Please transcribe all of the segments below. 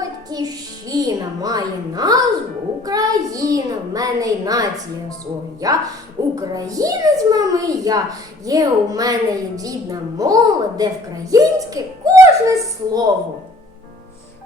батьківщина має назву Україна. В мене й нація своя, Україна з мами я. Є у мене рідна мова, де вкраїнське кожне слово.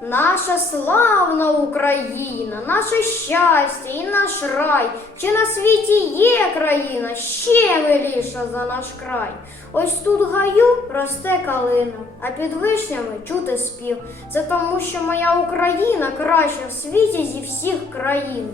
Наша славна Україна, наше щастя і наш рай. Чи на світі є країна ще миліша за наш край? Ось тут гаю росте калина, а під вишнями чути спів. Це тому, що моя Україна краща в світі зі всіх країн.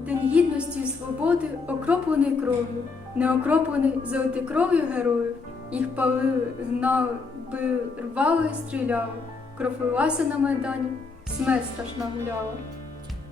День гідності і свободи окроплений кров'ю, не окроплений залитий кров'ю героїв. Їх палили, гнали, били, рвали стріляли. Кров лилася на майдані, смерть страшна гуляла.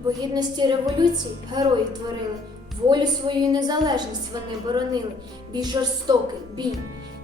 Бо гідності революції герої творили, волю свою і незалежність вони боронили, бій жорстокий, бій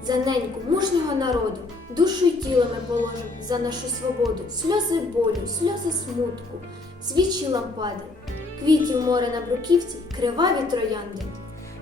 за неньку мужнього народу, душу й тіло ми положим за нашу свободу, сльози болю, сльози смутку, свічі лампади, квітів море на бруківці, криваві троянди.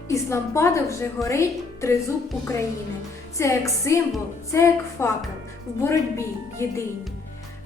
Із лампади вже горить тризуб України. Це як символ, це як факел в боротьбі єдиній.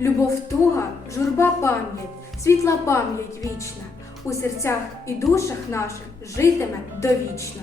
Любов туга, журба пам'ять, світла пам'ять вічна. У серцях і душах наших житиме довічно.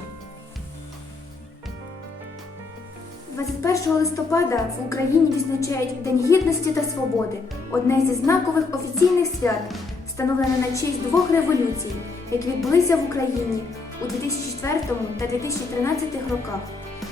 21 листопада в Україні відзначають День гідності та свободи, одне зі знакових офіційних свят, встановлене на честь двох революцій, які відбулися в Україні у 2004 та 2013 роках.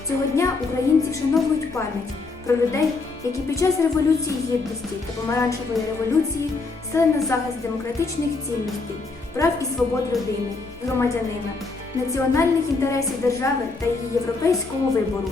Цього дня українці вшановують пам'ять про людей, які під час революції гідності та помаранчевої революції стали на захист демократичних цінностей, прав і свобод людини, громадянина, національних інтересів держави та її європейського вибору.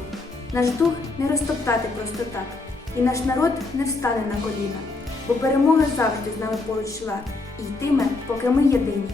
Наш дух не розтоптати просто так, і наш народ не встане на коліна, бо перемога завжди з нами поруч йшла і йтиме, поки ми єдині.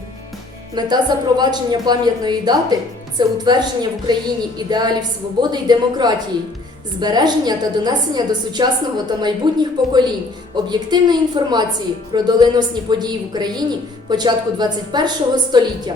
Мета запровадження пам'ятної дати це утвердження в Україні ідеалів свободи й демократії, збереження та донесення до сучасного та майбутніх поколінь об'єктивної інформації про доленосні події в Україні початку 21 століття,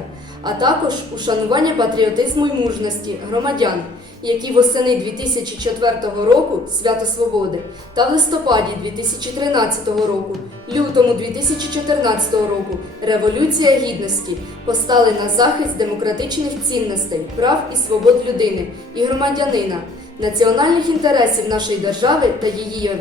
а також ушанування патріотизму й мужності громадян, які восени 2004 року Свято Свободи та в листопаді 2013 року, лютому 2014 року Революція Гідності постали на захист демократичних цінностей, прав і свобод людини і громадянина, національних інтересів нашої держави та її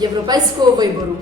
європейського вибору.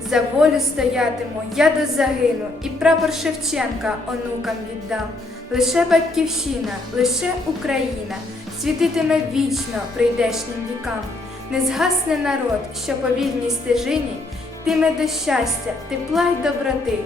За волю стоятиму, я до загину, і прапор Шевченка онукам віддам. Лише батьківщина, лише Україна світитиме вічно прийдешнім вікам. Не згасне народ, що по вільній стежині тиме до щастя, тепла й доброти.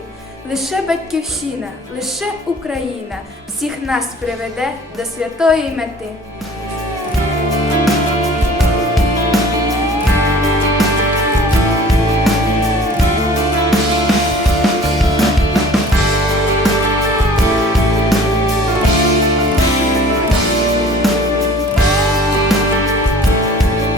Лише батьківщина, лише Україна всіх нас приведе до святої мети.